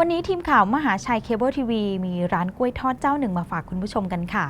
วันนี้ทีมข่าวมหาชัยเคเบิลทีวีมีร้านกล้วยทอดเจ้าหนึ่งมาฝากคุณผู้ชมกันค่ะ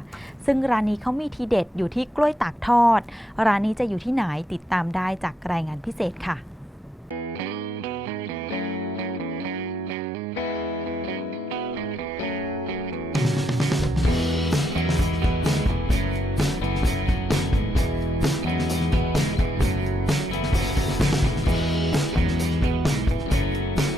ซึ่งร้านนี้เขามีทีเด็ดอยู่ที่กล้วยตากทอด ร้านนี้จะอยู่ที่ไหนติดตามได้จากรายงานพิเศษค่ะ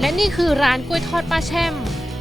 และนี่คือร้านกล้วยทอดป้าแช่ม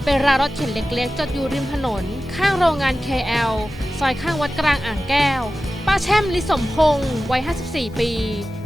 เป็นร้านรถเข็นเล็กๆ จอดอยู่ริมถนน ข้างโรงงาน KL ซอยข้างวัดกลางอ่างแก้ว ป้าแช่มลิสมพงศ์วัย 54 ปี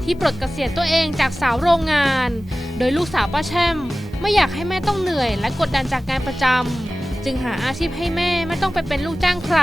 ที่ปลดเกษียณตัวเองจากสาวโรงงาน โดยลูกสาวป้าแช่ม ไม่อยากให้แม่ต้องเหนื่อยและกดดันจากงานประจำจึงหาอาชีพให้แม่ไม่ต้องไปเป็นลูกจ้างใคร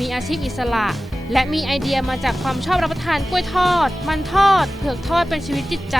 มีอาชีพอิสระ และมีไอเดียมาจากความชอบรับประทานกล้วยทอด มันทอด เผือกทอดเป็นชีวิตจิตใจ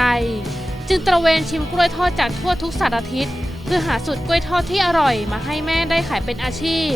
จึงตระเวนชิมกล้วยทอดจากทั่วทุกสารทิศเพื่อหาสูตรกล้วยทอดที่อร่อยมาให้แม่ได้ขายเป็นอาชีพ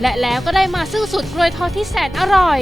และแล้วก็ได้มาซึ่งสูตรกล้วยทอดที่แสนอร่อย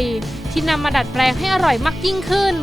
ที่นำมาดัดแปลงให้อร่อยมากยิ่งขึ้น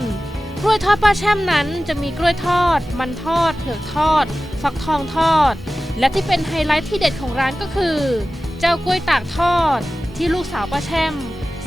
กล้วยทอดป้าแช่มนั้นจะมีกล้วยทอด มันทอดเผือกทอด ฟักทองทอด และที่เป็นไฮไลท์ที่เด็ดของร้านก็คือ เจ้ากล้วยตากทอด ที่ลูกสาวป้าแช่ม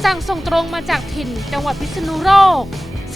สั่งส่งตรงมาจากถิ่นจังหวัดพิษณุโลก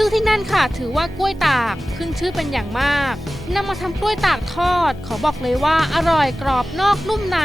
ซึ่งที่นั่นค่ะถือว่ากล้วยตากขึ้นชื่อเป็นอย่างมากนำมาทำกล้วยตากทอด ขอบอกเลยว่าอร่อยกรอบนอกนุ่มใน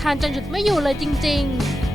ทานจนหยุดไม่อยู่เลยจริง ๆ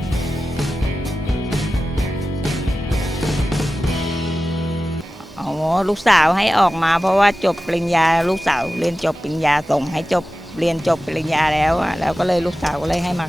อ๋อลูกสาวให้ออกมาเพราะว่าจบปริญญาลูกสาวเรียนจบปริญญาส่งให้จบเรียนจบปริญญาแล้วอะแล้วก็เลยลูกสาวก็เลยให้มา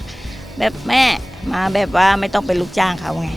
แบบแม่มาแบบว่าไม่ต้องเป็นลูกจ้างเขาไง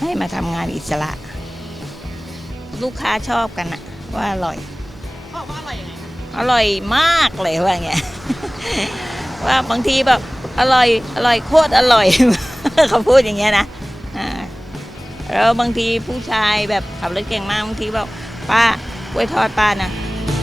ให้มาทำงานอิสระ ลูกค้าชอบกันอะว่าอร่อยอร่อยยังไงอร่อยมากเลยว่าไงว่าบางทีแบบอร่อยอร่อยโคตรอร่อย เขาพูดอย่างเงี้ยนะอ่าแล้วบางทีผู้ชายแบบขับรถเก่งมากบางทีบอกป้ากล้วยทอดป้านะ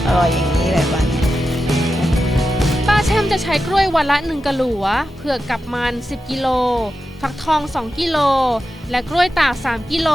อร่อยอย่างนี้เลยวันนี้ป้าแช่มจะใช้กล้วยวันละ1กะหลัวเผือกกับมัน 10 กิโล ฟักทอง 2 กิโล และกล้วยตาก 3 กิโล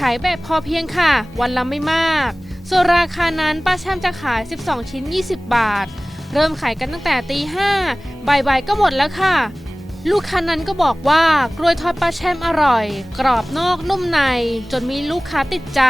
ขายแบบพอเพียงค่ะ วันละไม่มาก ส่วนราคานั้นป้าแช่มจะขาย 12 ชิ้น 20 บาท เริ่มขายกันตั้งแต่ตีห้าบ่ายๆก็หมดแล้วค่ะ ลูกค้านั้นก็บอกว่ากล้วยทอดป้าแช่มอร่อย กรอบนอกนุ่มใน จนมีลูกค้าติดใจ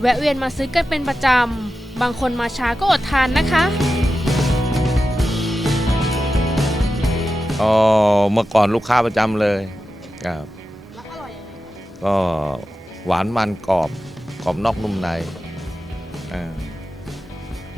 แวะเวียนมาซื้อกันเป็นประจำ บางคนมาช้าก็อดทานนะคะอ๋อเมื่อก่อนลูกค้าประจำเลยครับก็ หวานมันกรอบกรอบนอกนุ่มในอ่า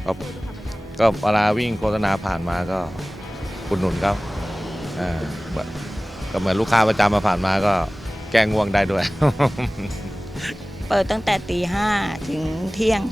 ก็ก็เวลาวิ่งโฆษณาผ่านมาก็อุดหนุนเขาอ่าแบก็เหมือนลูกค้าประจำมาผ่านมาก็แก้ง่วงได้ด้วย เปิดตั้งแต่ตีห้าถึงเที่ยง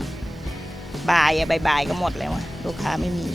บ่ายอะบ่ายๆก็หมดแล้วอะลูกค้าไม่มี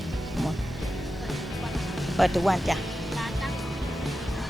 หมด เปิดทุกวันจ้ะ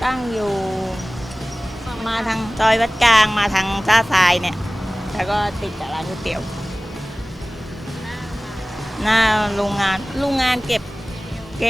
ตั้งอยู่ ทางซอยวัดกลางมาทางท่าทรายเนี่ย แล้วก็ติดกับร้านก๋วยเตี๋ยว หน้าโรงงานโรงงานเก็บเก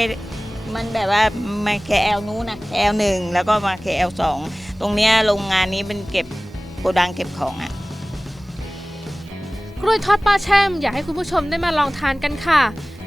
มันแบบว่ามาแคลนู้นนะแคลหนึ่งแล้วก็มาแคลสองตรงเนี้ยโรงงานนี้เป็นเก็บโกดังเก็บของอะกล้วยทอดป้าแช่มอยากให้คุณผู้ชมได้มาลองทานกันค่ะ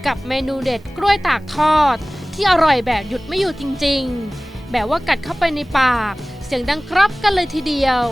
กับเมนูเด็ดกล้วยตากทอด ที่อร่อยแบบหยุดไม่อยู่จริงๆ แบบว่ากัดเข้าไปในปาก สียงดังครับกันเลยทีเดียว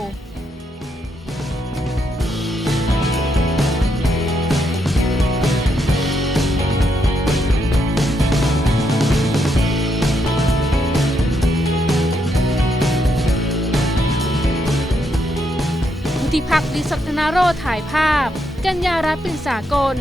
พุทธิพักดิสัตนาโรถ่ายภาพ กัญญารัตน์ปิ่นสากล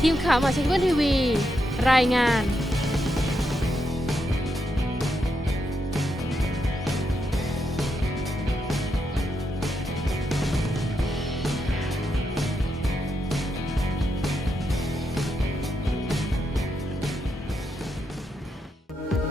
ทีมข่าวมาเช็ควันทีวี รายงาน